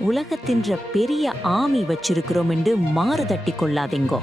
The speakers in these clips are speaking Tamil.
உலகத்தின்ற பெரிய ஆமி வச்சிருக்கிறோம் என்று மாறுதட்டி கொள்ளாதீங்கோ.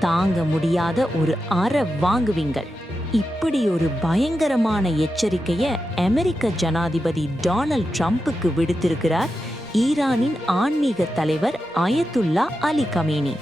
தாங்க முடியாத ஒரு அற வாங்குவீங்கள். இப்படி ஒரு பயங்கரமான எச்சரிக்கைய அமெரிக்க ஜனாதிபதி டொனால்ட் ட்ரம்புக்கு விடுத்திருக்கிறார் ஈரானின் ஆன்மீக தலைவர் அயத்துல்லா அலி கமேனி.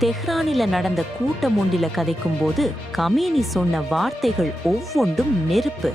தெஹ்ரானில நடந்த கூட்டம் ஒன்றில கதைக்கும் போது கமேனி சொன்ன வார்த்தைகள் ஒவ்வொன்றும் நெருப்பு.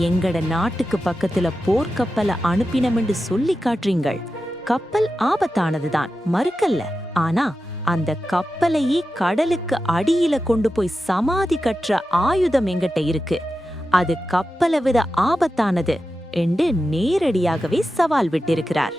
எங்கட நாட்டுக்கு பக்கத்துல போர்க்கப்பலை அனுப்பினமென்று சொல்லி காட்டுறீங்கள். கப்பல் ஆபத்தானதுதான் மறுக்கல்ல. ஆனா அந்த கப்பலையே கடலுக்கு அடியில கொண்டு போய் சமாதி கற்ற ஆயுதம் எங்கிட்ட இருக்கு. அது கப்பலை விட ஆபத்தானது என்று நேரடியாகவே சவால் விட்டிருக்கிறார்.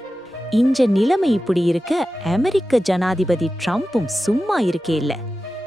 இந்த நிலைமை இப்படி இருக்க அமெரிக்க ஜனாதிபதி ட்ரம்ப்பும் சும்மா இருக்கே இல்ல.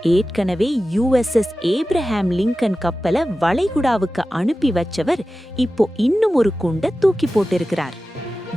ஏற்கனவே யுஎஸ்எஸ் ஏப்ரஹாம் லிங்கன் கப்பலை வளைகுடாவுக்கு அனுப்பி வச்சவர் இப்போ இன்னும் ஒரு குண்டை தூக்கி போட்டிருக்கிறார்.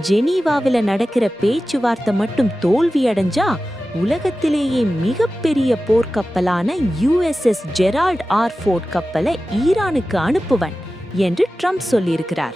ஜெனீவாவில நடக்கிற பேச்சுவார்த்தை மட்டும் தோல்வி அடைஞ்சா உலகத்திலேயே மிகப்பெரிய போர்க்கப்பலான யுஎஸ்எஸ் ஜெரால்ட் ஆர் ஃபோர்ட் கப்பலை ஈரானுக்கு அனுப்புவன் என்று ட்ரம்ப் சொல்லியிருக்கிறார்.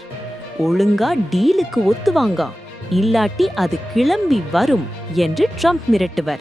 ஒழுங்கா டீலுக்கு ஒத்துவாங்க இல்லாட்டி அது கிளம்பி வரும் என்று ட்ரம்ப் மிரட்டுவர்.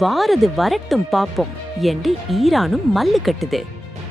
வாரது வரட்டும் பாப்போம் என்று ஈரானும் மல்லு கட்டுது.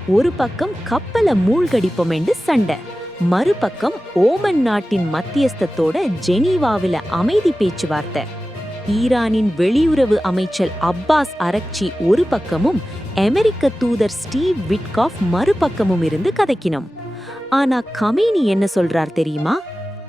ஒரு பக்கம் கப்பலை மூழ்கடிப்போம் என்று சண்டை. மறுபக்கம் ஓமன் நாட்டின் மத்தியஸ்தத்தோட ஜெனீவாவில அமைதி பேச்சுவார்த்தை. ஈரானின் வெளியுறவு அமைச்சர் அப்பாஸ் அரக்சி ஒரு பக்கமும் அமெரிக்க தூதர் ஸ்டீவ் விட்காஃப் மறுபக்கமும் இருந்து கதைக்கினோம். ஆனா கமேனி என்ன சொல்றார் தெரியுமா?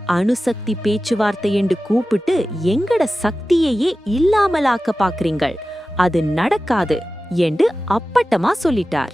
அணுசக்தி பேச்சுவார்த்தை என்று கூப்பிட்டு எங்கட சக்தியையே இல்லாமலாக்க பாக்குறீங்கள். அது நடக்காது என்று அப்பட்டமா சொல்லிட்டார்.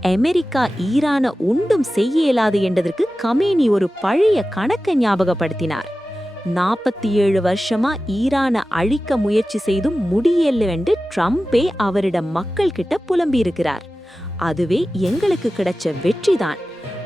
அமெரிக்கா ஈரான உண்டும் செய்ய இயலாது என்றதற்கு கமேனி ஒரு பழைய கணக்கை ஞாபகப்படுத்தினார். நாற்பத்தி ஏழு வருஷமா ஈரான அழிக்க முயற்சி செய்தும் முடியல என்று ட்ரம்பே அவரிடம் மக்கள் கிட்ட புலம்பியிருக்கிறார். அதுவே எங்களுக்கு கிடைச்ச வெற்றிதான்.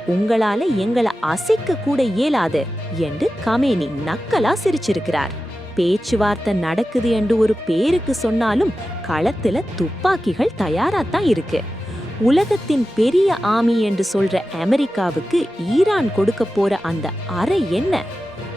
உங்களால எங்களை அசைக்க கூட இயலாது என்று கமேனி நக்கலா சிரிச்சிருக்கிறார். பேச்சுவார்த்தை நடக்குது என்று ஒரு பேருக்கு சொன்னாலும் களத்துல துப்பாக்கிகள் தயாராத்தான் இருக்கு. உலகத்தின் பெரிய ஆமி என்று சொல்ற அமெரிக்காவுக்கு ஈரான் கொடுக்க போற அந்த அறை என்ன?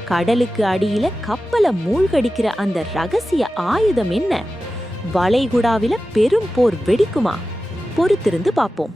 கடலுக்கு அடியில கப்பலை மூழ்கடிக்கிற அந்த ரகசிய ஆயுதம் என்ன? வளைகுடாவில பெரும் போர் வெடிக்குமா? பொறுத்திருந்து பார்ப்போம்.